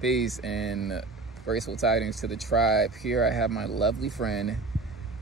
Peace and graceful tidings to the tribe. Here I have my lovely friend,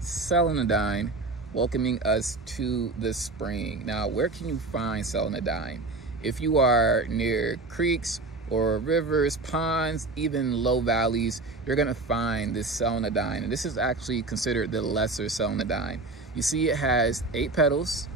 Celandine, welcoming us to the spring. Now, where can you find Celandine? If you are near creeks or rivers, ponds, even low valleys, you're gonna find this Celandine. And this is actually considered the lesser Celandine. You see it has eight petals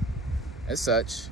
as such,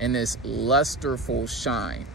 and this lusterful shine.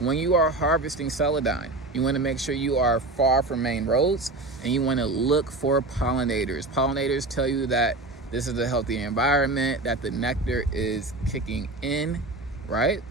When you are harvesting celandine, you want to make sure you are far from main roads and you want to look for pollinators. Pollinators tell you that this is a healthy environment, that the nectar is kicking in, right?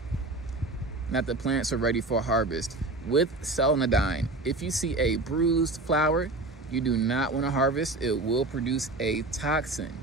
And That the plants are ready for harvest. With celandine, if you see a bruised flower, you do not want to harvest. It will produce a toxin,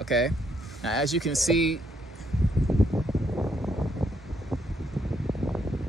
okay? Now, as you can see,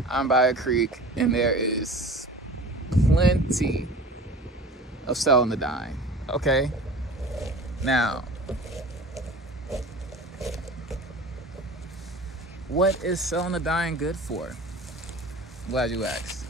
I'm by a creek and there is plenty of celandine. Okay. Now, what is selling the celandine good for? Glad you asked.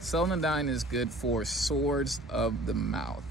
Celandine is good for sores of the mouth.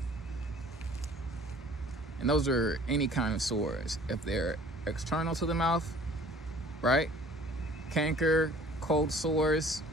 And those are any kind of sores. If they're external to the mouth, right? Canker, cold sores,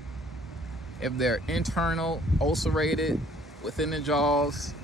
if they're internal, ulcerated within the jaws,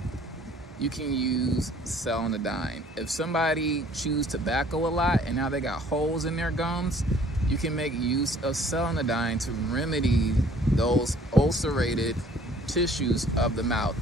you can use celandine. If somebody chews tobacco a lot and now they got holes in their gums, you can make use of celandine to remedy those ulcerated tissues of the mouth.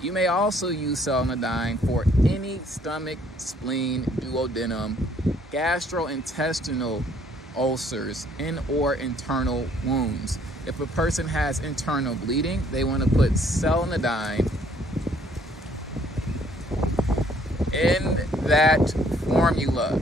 You may also use celandine for any stomach, spleen, duodenum, gastrointestinal ulcers and or internal wounds. If a person has internal bleeding, they want to put celandine in that formula.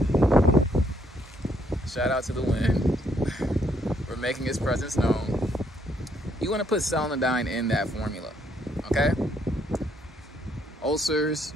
Shout out to the wind for making his presence known. You want to put celandine in that formula, okay? Ulcers,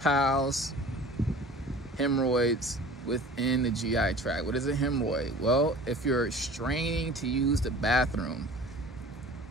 piles, hemorrhoids within the GI tract. What is a hemorrhoid? Well, if you're straining to use the bathroom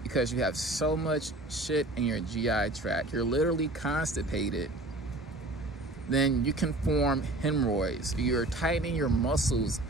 because you have so much shit in your GI tract, you're literally constipated, then you can form hemorrhoids. You're tightening your muscles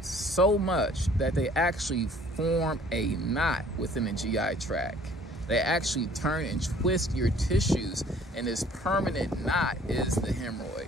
so much that they actually form a knot within the GI tract. They actually turn and twist your tissues, and this permanent knot is the hemorrhoid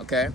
okay?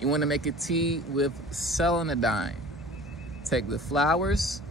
You want to make a tea with celandine. Take the flowers,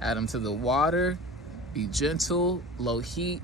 add them to the water, be gentle, low heat,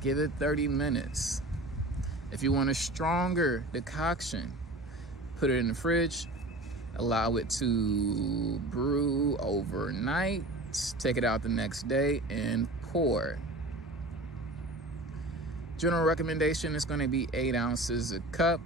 give it 30 minutes. If you want a stronger decoction, put it in the fridge, allow it to brew overnight, take it out the next day and pour. General recommendation is going to be eight ounces a cup,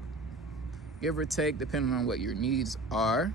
give or take, depending on what your needs are.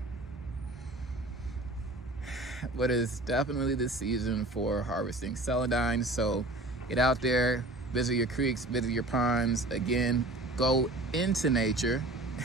But it's definitely the season for harvesting celandine. So get out there, visit your creeks, visit your ponds. Again, go into nature,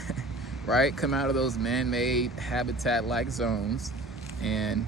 right? Come out of those man-made habitat-like zones and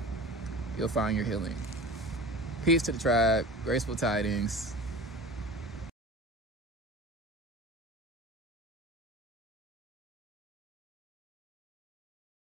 you'll find your healing. Peace to the tribe, graceful tidings.